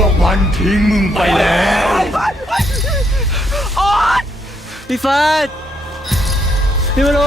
วกมันทิ้งมึงไปแล้วพี่เฟิร์ดพี่มาโด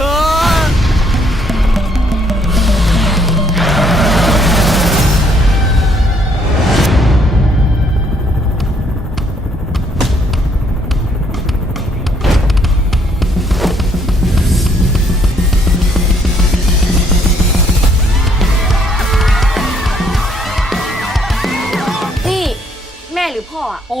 หรือพ่ออะโอ้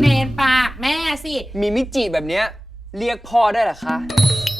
เนนปากแม่สิ มีมิจิแบบเนี้ยเรียกพ่อได้เหรอคะ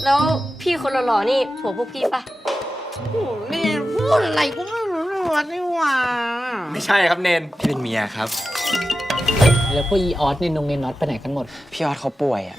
แล้วพี่คนหล่อๆนี่ผัวพวกกี้ปะเนนพูดอะไรก็ไม่รู้เรื่องนี่หว่าไม่ใช่ครับเนนพี่เป็นเมียครับ แล้วพวกอีออสเนี่ยนงเนนน็อตไปไหนกันหมด พี่ออสเขาป่วยอะ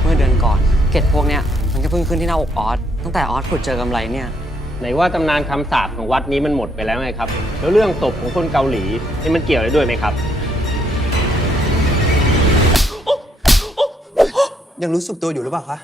เมื่อเดือนก่อน เกล็ดพวกเนี้ยมันก็เพิ่งขึ้นที่หน้าอกออสตั้งแต่ออสขุดเจอกำไรเนี่ย ไหนว่าตำนานคำสาปของวัดนี้มันหมดไปแล้วไงครับ แล้วเรื่องศพของคนเกาหลีนี่มันเกี่ยวอะไรด้วยไหมครับ ยังรู้สึกตัวอยู่หรือเปล่าคะ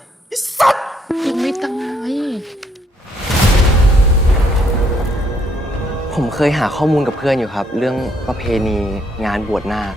ผมเคยหาข้อมูลกับเพื่อนอยู่ครับ เรื่องประเพณีงานบวชนาค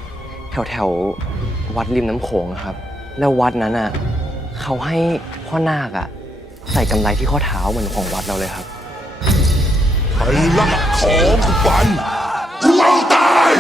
แถวแถวๆวัดริมน้ำโขงอะครับ แล้ววัดนั้นอะเขาให้พ่อนาคอะใส่กำไรที่ข้อเท้าเหมือนของวัดเราเลยครับ ไปลักของกูปันกูเอาตาย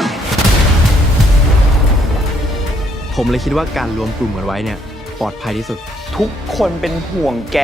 ผมเลยคิดว่าการรวมกลุ่มกันไว้เนี่ย ปลอดภัยที่สุด ทุกคนเป็นห่วงแก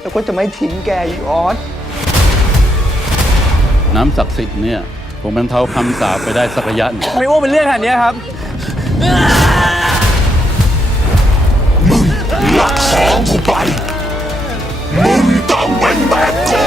แล้วก็จะไม่ทิ้งแกอีออสน้ำศักดิ์สิทธิ์เนี่ยคงบรรเทาคำสาปไปได้สักระยะหนึ่งไม่ว่าเป็นเรื่องขนาดเนี้ยครับลักของกูไปมึงต้องเป็นแบบกู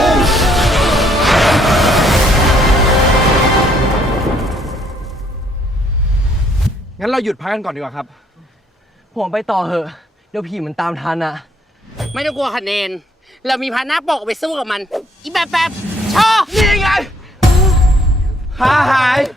งั้นเราหยุดพักกันก่อนดีกว่าครับ ผมไปต่อเหอะ เดี๋ยวผีมันตามทันอะไม่ต้องกลัวค่ะเนน เรามีพาหนาคปกเอาไปสู้กับมัน อีแบบแบบชอนี่ไงหาหายอีแบบแบบ